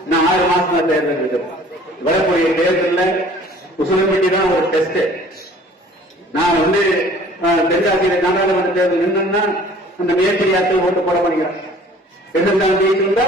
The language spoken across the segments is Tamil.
இன்னும் ஆறு மாசம் தான் தேர்தல் இருக்கு வரக்கூடிய தேர்தலில் உசுலம்பட்டி தான் ஒரு டெஸ்ட் நான் வந்து அஹ், தென்காசியில நாடாளுமன்ற தேர்தல் நின்னா அந்த மேற்கு யாத்திரை ஓட்டு போட மாட்டேங்கிறேன். எதிர்த்தாங்க ஜெயிச்சிருந்தா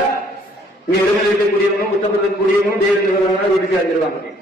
இங்க இடங்கள் இருக்கக்கூடியவங்களும் உத்தரப்பிரதேச கூடியவங்களும் தேர்தல் வீட்டுக்கு அறிஞ்சிருவாங்க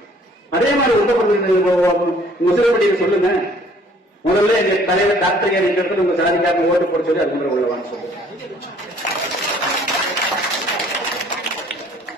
அதே மாதிரி உத்தரப்பிரதேச முஸ்லிம் சொல்லுங்க. முதல்ல எங்க தலைவர் டாக்டர் என்ற இடத்துல உங்க சாதிக்காரங்க ஓட்டு போட சொல்லி அதுக்கு மேல உள்ளவான்னு சொல்லுங்க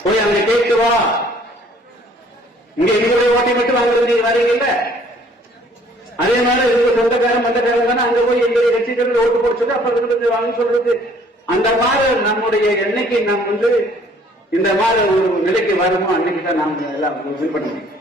போய் அங்க கேட்டு வா இங்க எங்களுடைய ஓட்டை மட்டும் வாங்குறது நீங்க வரீங்கல்ல அதே மாதிரி இவங்க சொந்தக்காரன் மந்தக்காரன் தானே அங்க போய் எங்களுடைய கட்சிகள் ஓட்டு போட சொல்லி அப்ப இருந்து வாங்க சொல்றது. அந்த மாதிரி நம்முடைய எண்ணிக்கை நாம் வந்து இந்த மாதிரி ஒரு நிலைக்கு வரமோ அன்னைக்கு தான் நாம் எல்லாம் இது பண்ண முடியும்.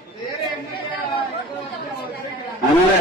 அதனால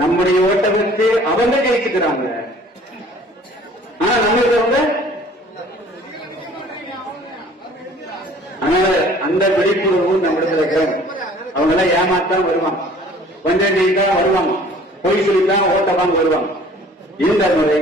நம்முடைய ஓட்டை வச்சு அவங்க ஜெயிச்சுக்கிறாங்க. ஆனா நம்ம அந்த விழிப்புணர்வு நம்மிடத்துல இருக்கணும் அவங்க எல்லாம் ஏமாத்தான் வருவாங்க. கொஞ்சம் தான் வருவாங்க. பொய் சொல்லித்தான் ஓட்டவாங்க வருவாங்க. இந்த முறை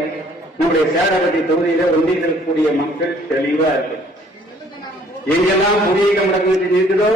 நம்முடைய சேரப்பட்டி தொகுதியில ஒன்றியில் இருக்கக்கூடிய மக்கள் தெளிவா இருக்கு. எங்கெல்லாம் புதிய முடக்கு இருக்குதோ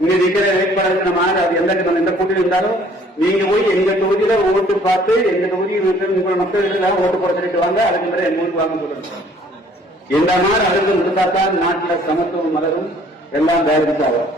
இங்க நிக்கிற வேட்பாளருக்கு நம்ம அது எந்த நம்ம எந்த கூட்டணி இருந்தாலும் நீங்க போய் எங்க தொகுதியில ஓட்டு பார்த்து எங்க தொகுதியில் இருக்கிற உங்களோட மக்கள் எல்லாம் ஓட்டு போட சொல்லிட்டு வாங்க அதுக்கு மேல எங்க ஊருக்கு வாங்க சொல்லுங்க. இந்த மாதிரி அழுத்தம் இருந்தா தான் நாட்டுல சமத்துவம் மலரும். എല്ലാം ബാധിച്ചാവാം